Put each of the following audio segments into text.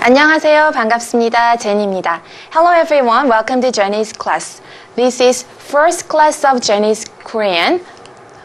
안녕하세요. 반갑습니다. 제니입니다. Hello everyone. Welcome to Jenny's class. This is first class of Jenny's Korean.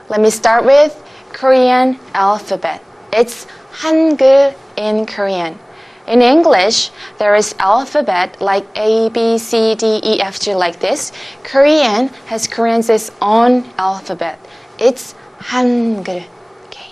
Let me start with Korean alphabet. It's Hangul in Korean. In English, there is alphabet like A, B, C, D, E, F, G like this. Korean has Korean's its own alphabet. It's Hangul. Okay.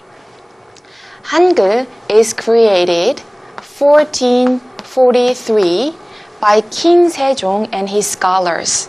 Hangul is created 1443 by King Sejong and his scholars.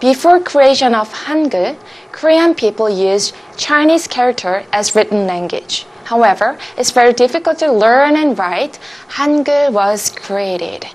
Before creation of Hangul, Korean people used Chinese character as written language. However, it's very difficult to learn and write. Hangul was created.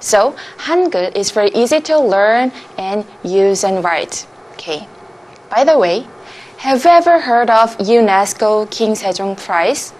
So, Hangul is very easy to learn and use and write. Okay. By the way, have you ever heard of UNESCO King Sejong Prize?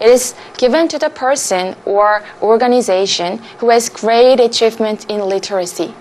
It is given to the person or organization who has great achievement in literacy.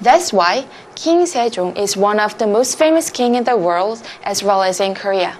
That's why King Sejong is one of the most famous king in the world as well as in Korea.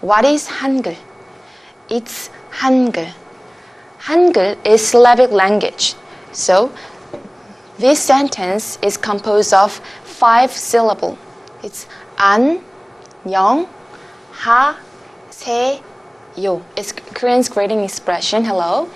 What is Hangul? It's Hangul. Hangul is syllabic language. So this sentence is composed of five syllables. It's an, 영, ha, se, yo. It's Korean's greeting expression, hello.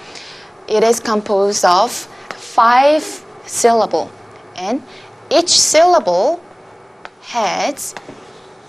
It is composed of five syllables. And each syllable has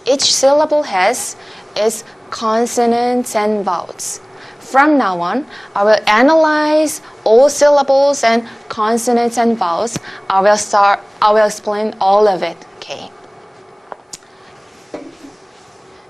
each syllable has its consonants and vowels. From now on, I will analyze all syllables and consonants and vowels. I will start I will explain all of it. Okay.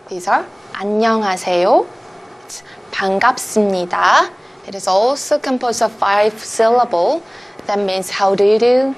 These are 안녕하세요. It's 반갑습니다. It is also composed of five syllables. That means how do you do?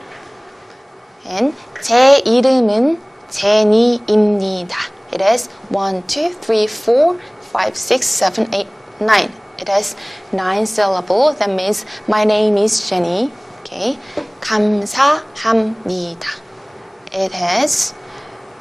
And 제 이름은 제니입니다. It is 1, 2, 3, 4, 5, 6, 7, 8, 9. It has 9 syllables. That means my name is Jenny. Okay. 감사합니다. It has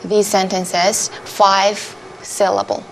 these sentences 5 syllables.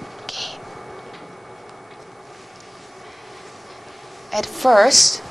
At first,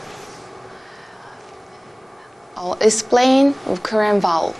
I'll explain with Korean vowel.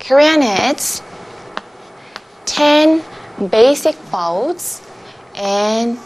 Korean has 10 basic vowels and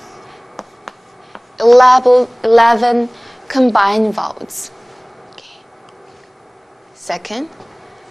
11, 11 combined vowels. Okay. Second,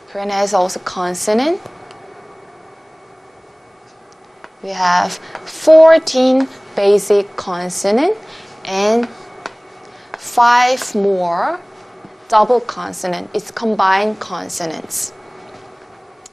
Korean has also consonant. We have 14 basic consonant and 5 more double consonant. It's combined consonants.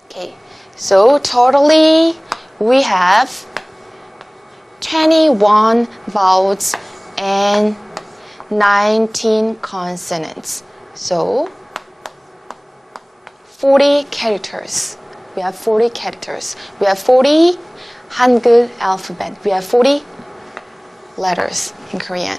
Okay. So totally we have 21 vowels and 19 consonants. So 40 characters. We have 40 characters. We have 40 Hangul alphabet. We have 40 letters in Korean.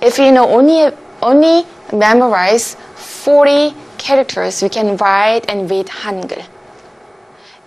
If you know only only memorize 40 characters, we can write and read Hangul.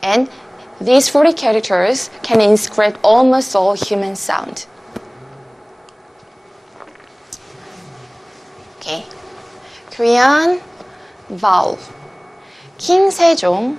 And these 40 characters can inscribe almost all human sound. Okay. Korean vowel. King Sejong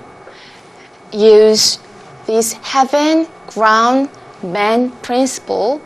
used this heaven, ground, man principle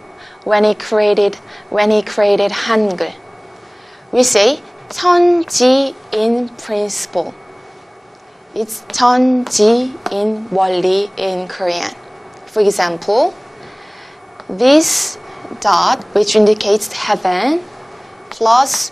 when he created when he created Hangul. We say 천지 in principle. It's 천지 in 원리 in Korean. For example, this dot, which indicates heaven, plus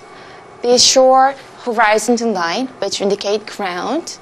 this short horizontal line, which indicate ground,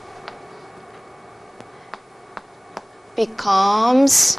becomes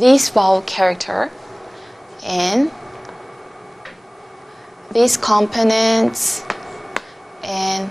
this vowel character and these components and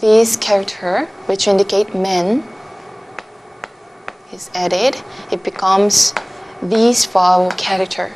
this character which indicate men is added. It becomes this vowel character.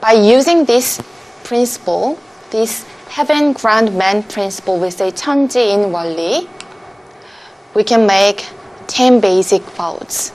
By using this principle this heaven ground man principle we say chanji in wali we can make 10 basic vowels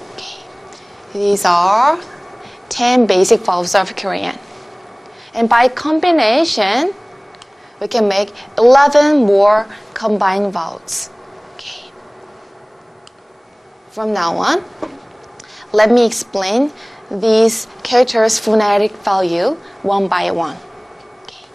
these are 10 basic vowels of Korean. And by combination, we can make 11 more combined vowels. Okay. From now on, let me explain these characters' phonetic value one by one. Okay.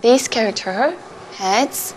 This character has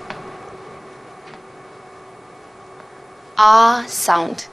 a sound.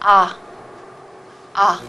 A. A.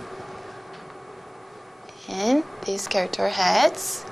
And this character has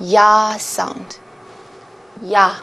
ya sound. Ya.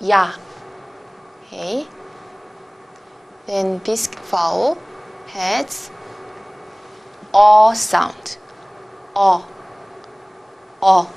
Ya. Okay. Then this vowel has o sound. O. O.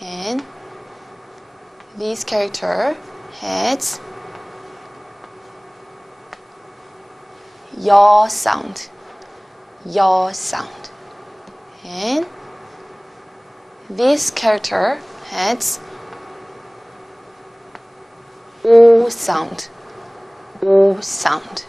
And this character has your sound. Your sound. And this character has O sound. O sound.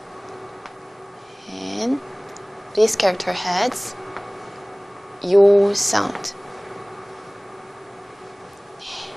And this character has your sound. It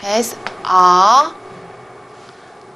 has ah,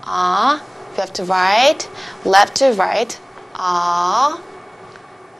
ah. Have to right, left to right. Ah,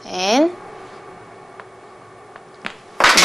and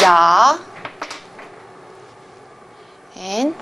ya, and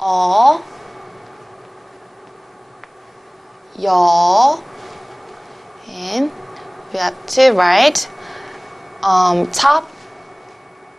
ọ, yọ, and have to write um, top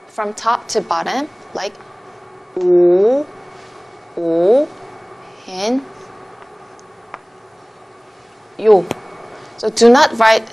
from top to bottom like 오, 오, and yo. So do not write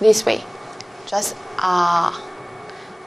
this way, just ah,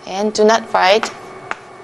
and do not write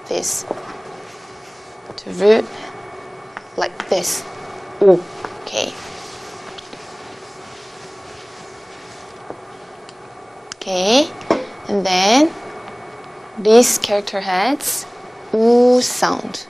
this. To root like this. O. Okay. Okay, and then this character has oo sound.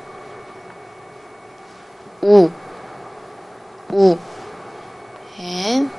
Oo. Oo. And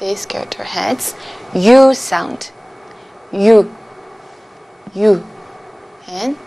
this character has U sound. U. U. And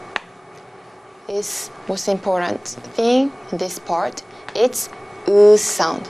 this most important thing in this part, it's U sound.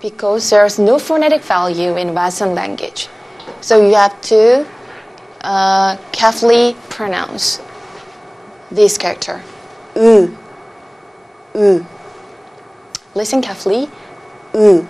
Because there's no phonetic value in Western language. So you have to uh, carefully pronounce this character. U. U. Listen carefully. U.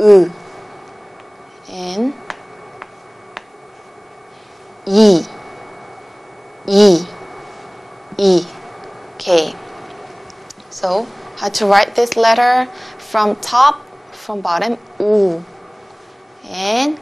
U. And E. E. E. Okay. So, how to write this letter from top, from bottom, U. And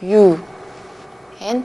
U. And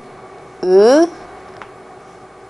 U.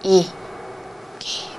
E. Okay.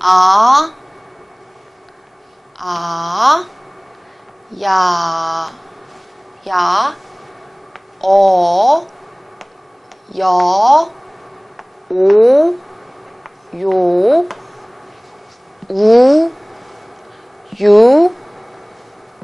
A. A. 야. 야. 어. 여. 오. 요. 우. 유.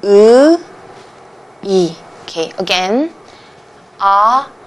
으. 이. Okay, again. 아.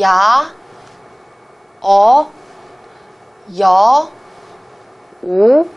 야. 어. 여. 오.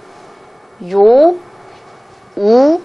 요. 우.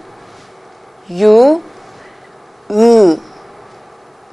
유. 으.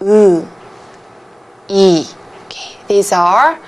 으. E. Okay, these are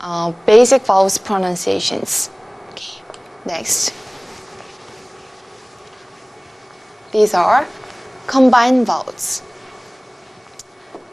uh, basic vowels pronunciations. Okay, next. These are combined vowels.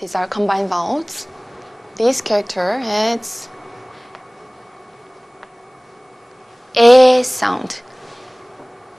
These are combined vowels. This character has a sound.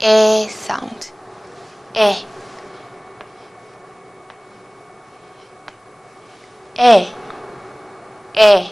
A sound. A. A. A.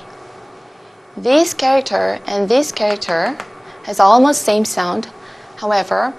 This character and this character has almost same sound. However,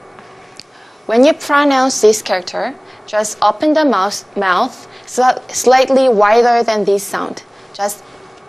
when you pronounce this character, just open the mouth, mouth slightly wider than this sound. Just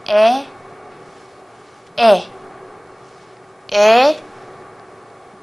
e, e, e,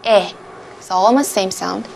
e. It's all almost same sound.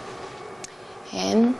And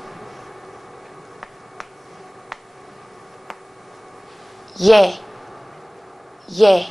ye, ye,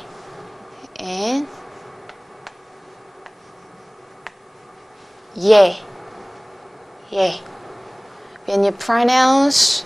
and ye, ye. When you pronounce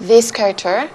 this character,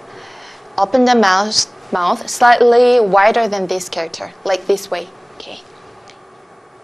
open the mouth, mouth slightly wider than this character, like this way. Okay.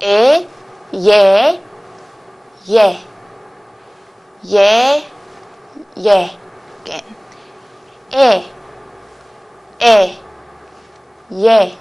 E, ye, ye, ye, ye. Again. E, e, ye,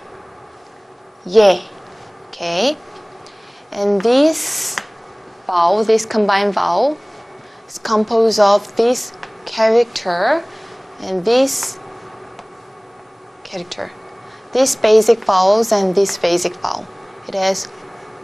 ye. Okay. And this vowel, this combined vowel, is composed of this character and this character. This basic vowels and this basic vowel. It has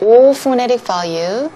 all phonetic value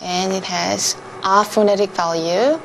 and it has a phonetic value.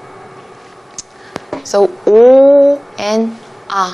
So O and A.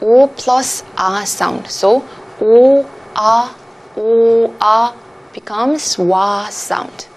O plus A sound. So O, A, O, A becomes Wa sound.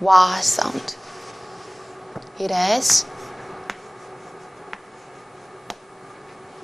Wa sound. It has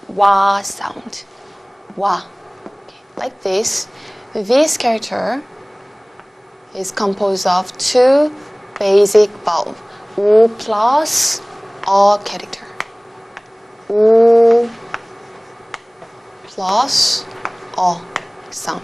Wa sound. Wa. Okay, Like this. This character is composed of two basic vowels. U plus a character. U plus a sound.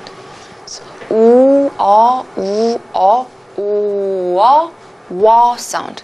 So, u, a, u, a, u, a, wa sound.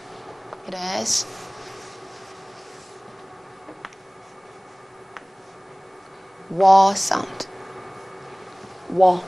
It has sound. Wa,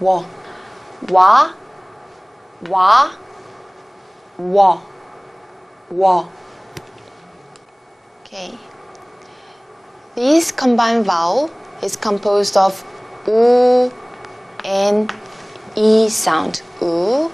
wa, wa, wa, wa, wa. Okay. This combined vowel is composed of u and sound. U,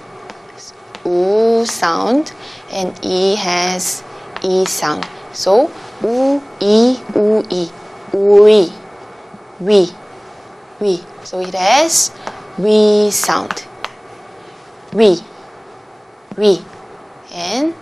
u sound, and e has e sound. So u e u e we we we. So it has we sound. We we, and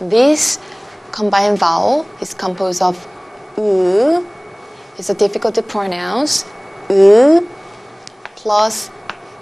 this combined vowel is composed of u. It's a difficult to pronounce. U plus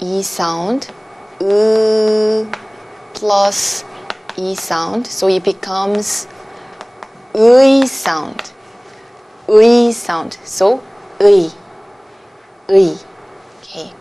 E sound, U plus E sound. So it becomes Ui sound. Ui sound. So Ui. Ui. Okay.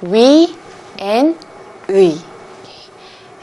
We and Ui. Okay.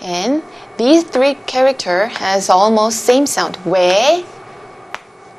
And these three character has almost same sound. We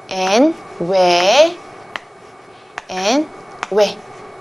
and we and we.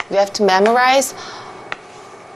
We have to memorize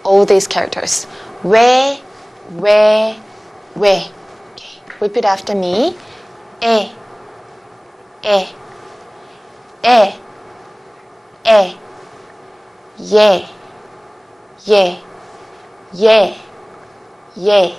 all these characters. We, we, we. Okay. Repeat after me. E, e, e, e. Yeah, yeah, yeah, yeah.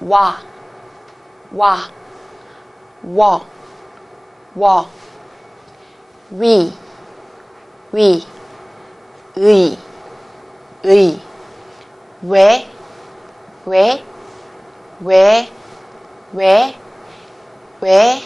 Wa, wa, wa, wa. We, we, we. 의, 왜, 왜, 왜, 왜, 왜,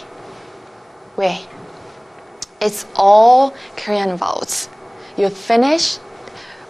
왜. It's all Korean vowels. You finish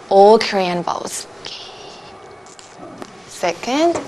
all Korean vowels. Okay. Second,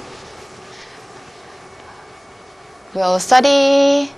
we'll study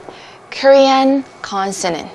Korean consonant.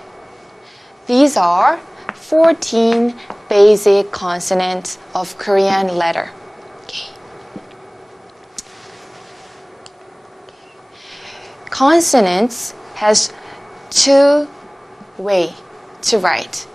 These are 14 basic consonants of Korean letter. Okay. Consonants has two way to write.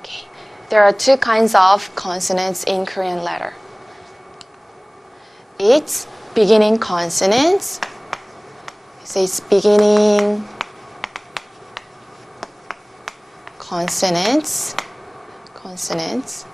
Okay. There are two kinds of consonants in Korean letter. It's beginning consonants. So it's beginning consonants, consonants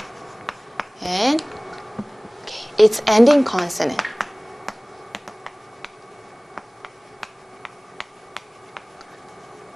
and okay, its ending consonant.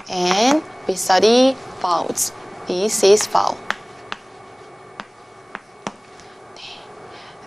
And we study vowels. This is vowel.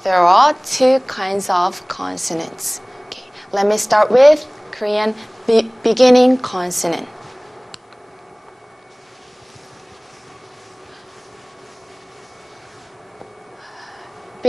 There are two kinds of consonants. Okay, let me start with Korean be beginning consonant.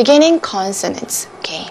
Beginning consonants. Okay.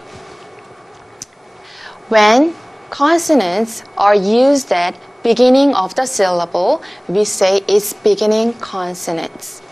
When consonants are used at beginning of the syllable, we say it's beginning consonants.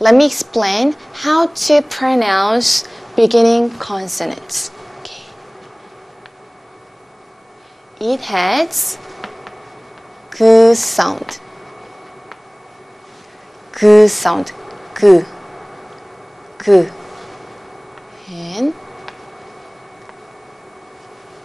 Let me explain how to pronounce beginning consonants. Okay. It has g sound. g sound. g. And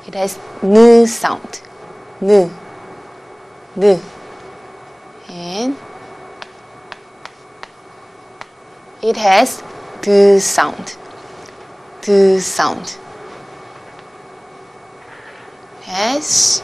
it has n sound. n. n. And it has d sound. d sound. Has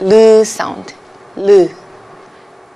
l sound. l.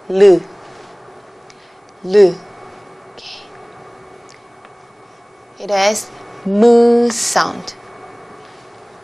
l. l. Okay. It has m sound.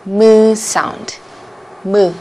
m sound. m.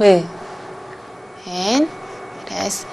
m. And it is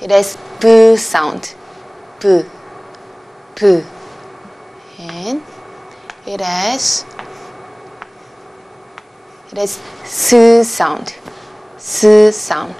it is b sound. b. b. And it is it is it has s sound. s sound.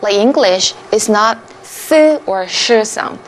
Like English, it's not s or sh sound.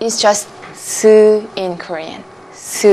It's just s in Korean. s.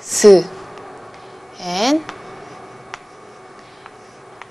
s. And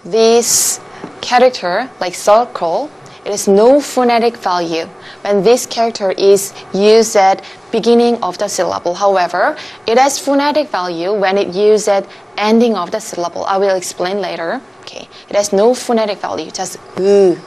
this character, like circle, it has no phonetic value when this character is used at beginning of the syllable. However, it has phonetic value when it used at ending of the syllable. I will explain later. Okay, it has no phonetic value, just u,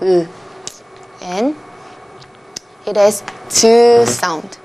u, and it has two sound,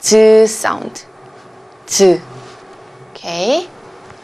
two sound, two. Okay,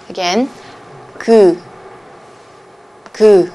again, 그, 그,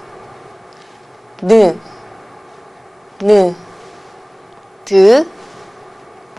느, 느, 드,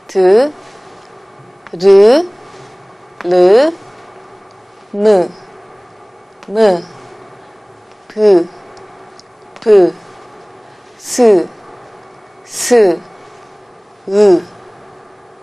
드, 르, 르, 무, 무, 브, 브, 스, すう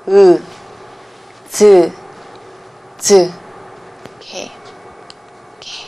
うずず okay. okay.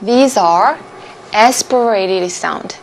These are aspirated sound.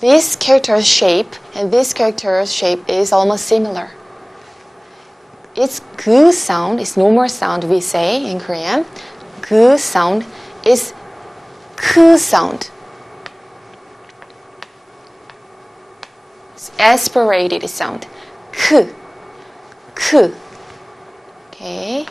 This character's shape and this character's shape is almost similar. Its gu sound, its normal sound we say in Korean, gu sound is ku sound. Aspirated sound. K, k. Okay.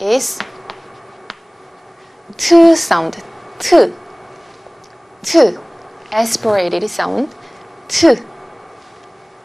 Is two sound. Two. Two. Aspirated sound. Two.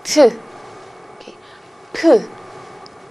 Two. Okay. Pu.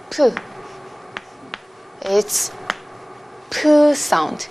Pu. It's pu sound.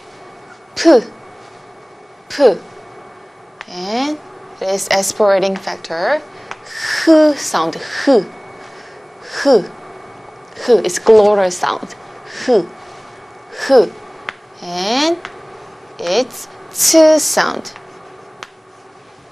P, p. And this aspirating factor Hu sound. Hu. Hu. Hu is glottal sound. Hu. Hu. And it's ts sound.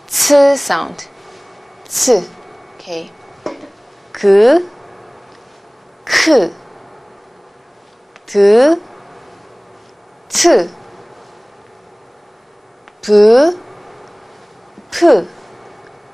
ts sound. ts. Okay. 그, 크, 드, 트, 부, 프.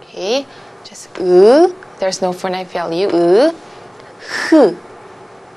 Okay. Just u. There's no phonemic value. U. H.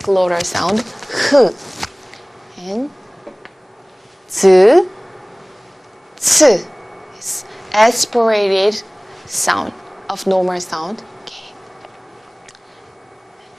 Glottal sound. H. And z. T. It's aspirated sound of normal sound. Okay.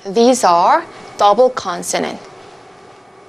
These are double consonant.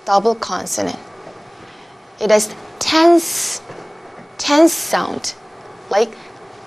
Double consonant. It has tense, tense sound, like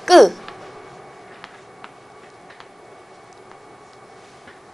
g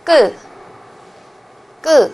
끄, 끄.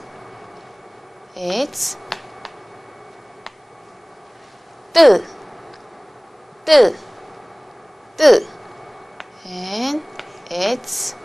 It's 뜨, 뜨, 뜨. And it's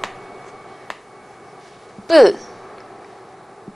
뿌,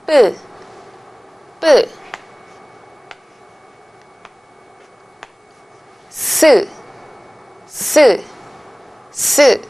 뿌, 뿌. 스, 스, 스.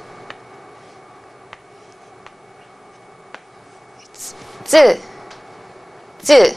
It's 쯔, 쯔,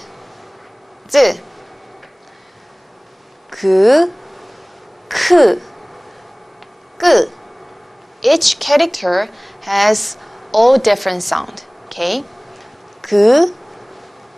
쯔. 그, 크, 끄. Each character has all different sound. Okay? 그,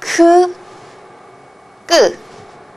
크, 끄.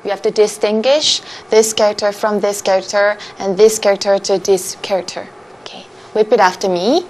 You have to distinguish this character from this character and this character to this character. Okay. Repeat after me.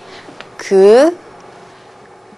그,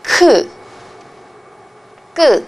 크, 끄.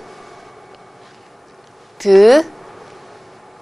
드,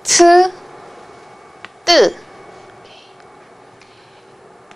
트, 뜨.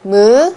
무,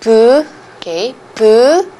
부, okay. 부,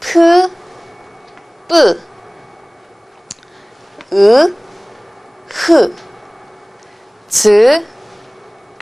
프, 뿌. 으, 흐, 즈,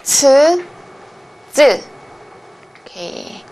츠, 쯔. 오케이.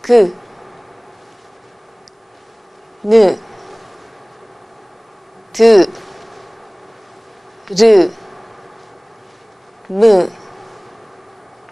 그, 느, 드, 르, 무,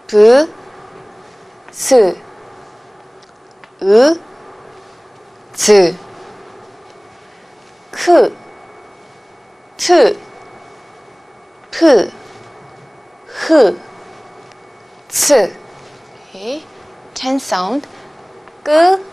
브, 스, 으, 즈, 크, 트, 프, 흐, 츠. Okay. Ten sound. 끄,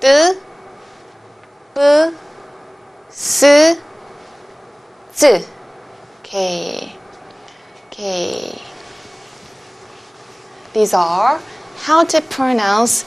뜨, 뿌, 스, 쯔. Okay. Okay. These are how to pronounce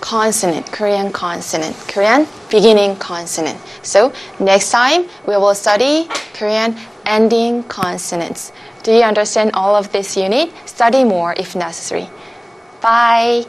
consonant, Korean consonant, Korean beginning consonant. So next time we will study Korean ending consonants. Do you understand all of this unit? Study more if necessary. Bye.